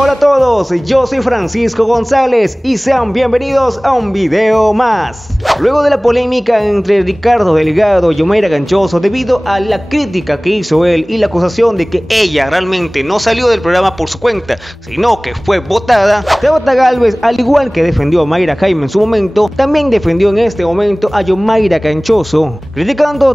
Hola a todos, yo soy Francisco González y sean bienvenidos a un video más. Luego de la polémica entre Ricardo Delgado y Omaira Ganchoso debido a la crítica que hizo él y la acusación de que ella realmente no salió del programa por su cuenta, sino que fue votada, Tabata Galvez, al igual que defendió a Mayra Jaime en su momento, también defendió en este momento a Yomaira Ganchoso, criticando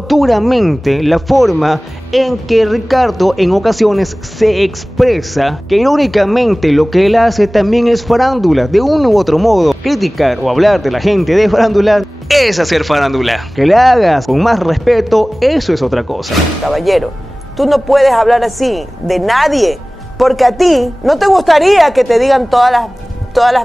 duramente la forma en que Ricardo en ocasiones se expresa, que irónicamente lo que él hace también es farándula, de uno u otro modo. Criticar o hablar de la gente de farándula es hacer farándula. Que le hagas con más respeto, eso es otra cosa. Caballero, tú no puedes hablar así de nadie, porque a ti no te gustaría que te digan todas las, todas las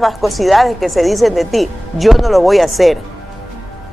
vascosidades que se dicen de ti. Yo no lo voy a hacer,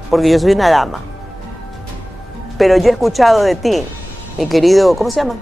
porque yo soy una dama. Pero yo he escuchado de ti mi querido, ¿cómo se llama?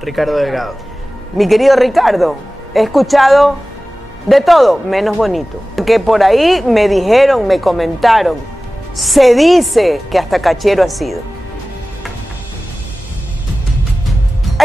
Ricardo Delgado. Mi querido Ricardo, he escuchado de todo, menos bonito. Que por ahí me dijeron, me comentaron, se dice que hasta cachero ha sido.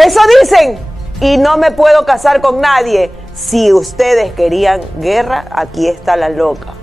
Eso dicen. Y no me puedo casar con nadie. Si ustedes querían guerra, aquí está la loca.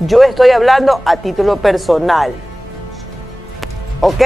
Yo estoy hablando a título personal. ¿Ok?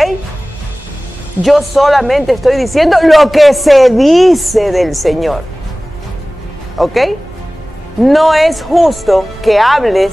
Yo solamente estoy diciendo lo que se dice del Señor. ¿Ok? No es justo que hables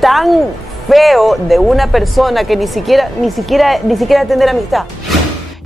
tan feo de una persona que ni siquiera, ni siquiera, ni siquiera tener amistad.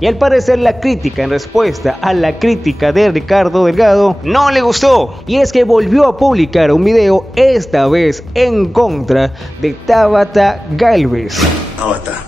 Y al parecer la crítica en respuesta a la crítica de Ricardo Delgado no le gustó. Y es que volvió a publicar un video esta vez en contra de Tabata Galvez. Tabata,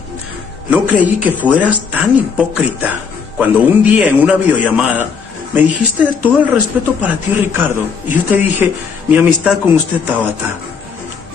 no creí que fueras tan hipócrita cuando un día en una videollamada me dijiste todo el respeto para ti, Ricardo. Y yo te dije, mi amistad con usted, Tabata.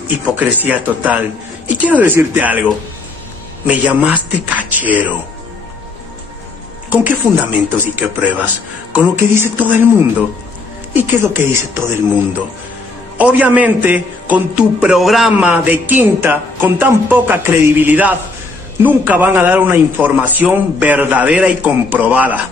Hipocresía total. Y quiero decirte algo. Me llamaste cachero. ¿Con qué fundamentos y qué pruebas? Con lo que dice todo el mundo. ¿Y qué es lo que dice todo el mundo? Obviamente, con tu programa de quinta, con tan poca credibilidad, nunca van a dar una información verdadera y comprobada.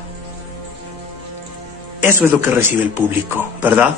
Eso es lo que recibe el público, ¿verdad?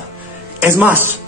Es más,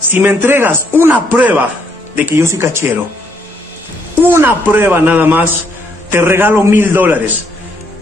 si me entregas una prueba de que yo soy cachero, una prueba nada más, te regalo mil dólares,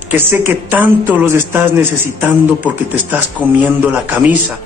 que sé que tanto los estás necesitando porque te estás comiendo la camisa.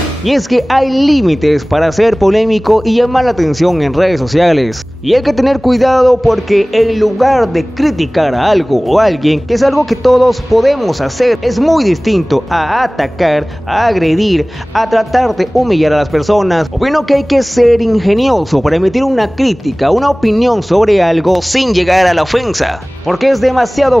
Y es que hay límites para ser polémico y llamar la atención en redes sociales. Y hay que tener cuidado porque en lugar de criticar a algo o a alguien, que es algo que todos podemos hacer, es muy distinto a atacar, a agredir, a tratar de humillar a las personas. Opino que hay que ser ingenioso para emitir una crítica, una opinión sobre algo sin llegar a la ofensa. Porque es demasiado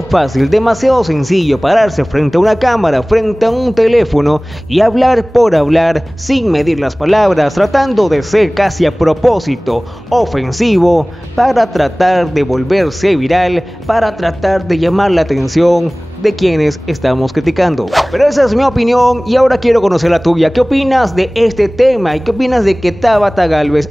fácil, demasiado sencillo pararse frente a una cámara, frente a un teléfono y hablar por hablar sin medir las palabras, tratando de ser casi a propósito ofensivo para tratar de volverse viral, para tratar de llamar la atención de quienes estamos criticando. Pero esa es mi opinión y ahora quiero conocer la tuya. ¿Qué opinas de este tema y qué opinas de que Tabata Galvez,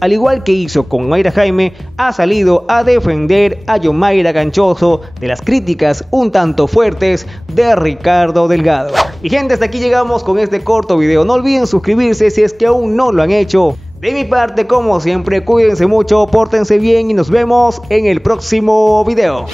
al igual que hizo con Mayra Jaime, ha salido a defender a Yomaira Ganchoso de las críticas un tanto fuertes de Ricardo Delgado? Y gente, hasta aquí llegamos con este corto video. No olviden suscribirse si es que aún no lo han hecho. De mi parte, como siempre, cuídense mucho, pórtense bien y nos vemos en el próximo video.